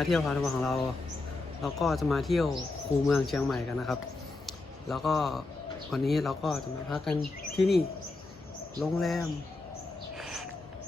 าเที่ยวพาทัวร์ของเรา เราก็จะมาเที่ยวคูเมืองเชียงใหม่กันนะครับ แล้วก็วันนี้เราก็จะมาพักกันที่นี่โรงแรม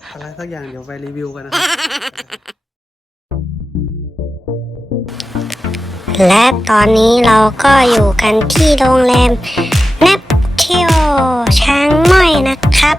อะไรสักอย่างเดี๋ยวไปรีวิวกันนะครับ และตอนนี้เราก็อยู่กันที่โรงแรมเนปเที่ยวช้างม้อยนะครับ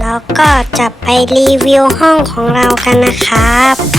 เราก็จะไปรีวิวห้องของเรากันนะครับ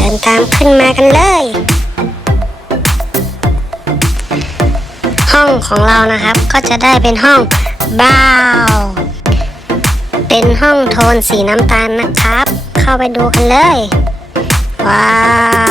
ดินตามขึ้นมากันเลย ห้องของเรานะครับก็จะได้เป็นห้องบ้าวเป็นห้องโทนสีน้ำตาลนะครับ เข้าไปดูกันเลย ว้า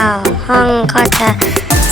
ว ห้องก็จะ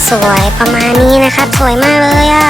สวยประมาณนี้นะครับ สวยมากเลยอะ่ะ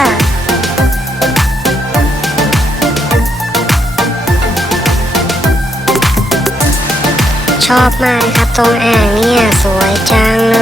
ชอบมากครับตรงอ่างเนี่ยสวยจังเล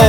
ย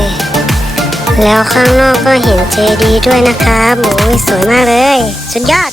แล้วข้างนอกก็เห็นเจดีย์ด้วยนะครับโอ้ยสวยมากเลย สุดยอด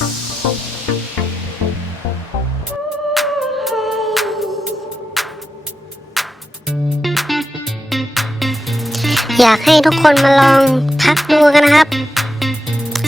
อยากให้ทุกคนมาลองพักดูกันนะครับ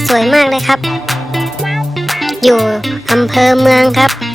สวยมากเลยครับ อยู่อำเภอเมืองครับ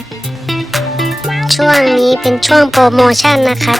ช่วงนี้เป็นช่วงโปรโมชั่นนะครับ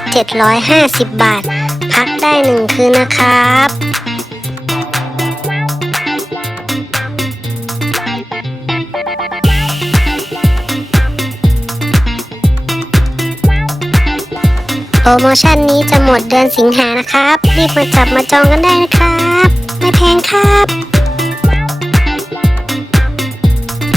750 บาท พักได้หนึ่งคืนนะครับโปรโมชั่นนี้จะหมดเดือนสิงหานะครับ รีบมาจับมาจองกันได้นะครับ ไม่แพงครับ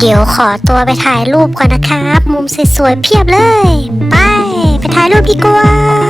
เดี๋ยวขอตัวไปถ่ายรูปก่อนนะครับ มุมสวยๆเพียบเลย ไป ไปถ่ายรูปดีกว่า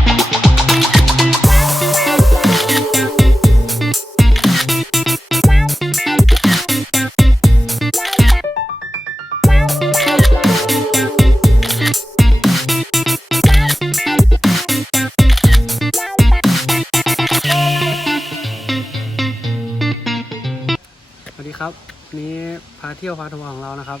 ครับนนี้พาเที่ยวพาทัวร์ของเรานะครับ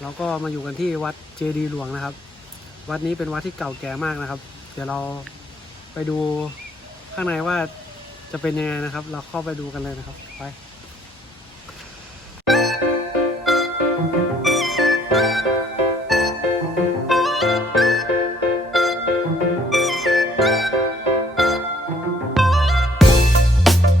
เราก็มาอยู่กันที่วัดเจดีย์หลวงนะครับ วัดนี้เป็นวัดที่เก่าแก่มากนะครับ เดี๋ยวเราไปดูข้างในว่าจะเป็นยังไงนะครับ เราเข้าไปดูกันเลยนะครับ ไป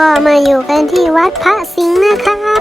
ก็มาอยู่กันที่วัดพระสิงห์นะครับ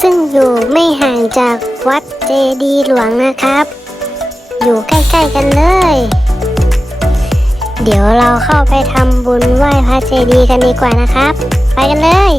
ซึ่งอยู่ไม่ห่างจากวัดเจดีย์หลวงนะครับ อยู่ใกล้ๆกันเลย เดี๋ยวเราเข้าไปทำบุญไหว้พระเจดีย์กันดีกว่านะครับ ไปกันเลย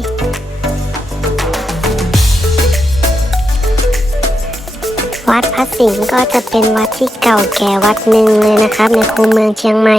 วัดพระสิงห์ก็จะเป็นวัดที่เก่าแก่วัดหนึ่งเลยนะครับ ในคูเมืองเชียงใหม่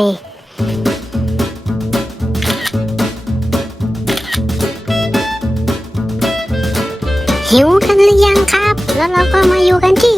หิวกันหรือยังครับ แล้วเราก็มาอยู่กันที่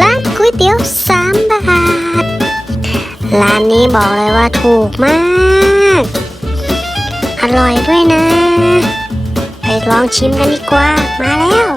ร้านก๋วยเตี๋ยวสามบาท ร้านนี้บอกเลยว่าถูกมาก อร่อยด้วยนะ ไปลองชิมกันดีกว่า มาแล้ว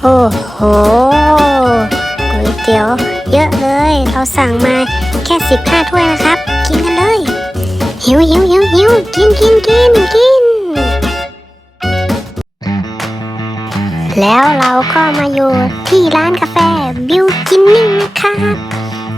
โอ้โหก๋วยเตี๋ยวเยอะเลย เราสั่งมาแค่สิบห้าถ้วยนะครับ กินกันเลย หิวหิวหิวหิวกินกินกินกิน แล้วเราก็มาอยู่ที่ร้านกาแฟบิวกินนิ่งนะคะบ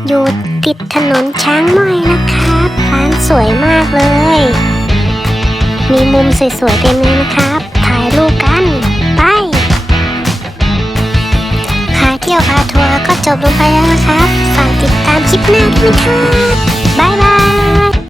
อยู่ติดถนนช้างม้อยนะครับ ร้านสวยมากเลย มีมุมสวยๆเต็มเลยนะครับ ถ่ายรูปกัน ไป พาเที่ยวพาทัวร์ก็จบลงไปแล้วนะครับ ฝากติดตามคลิปหน้าด้วยนะครับ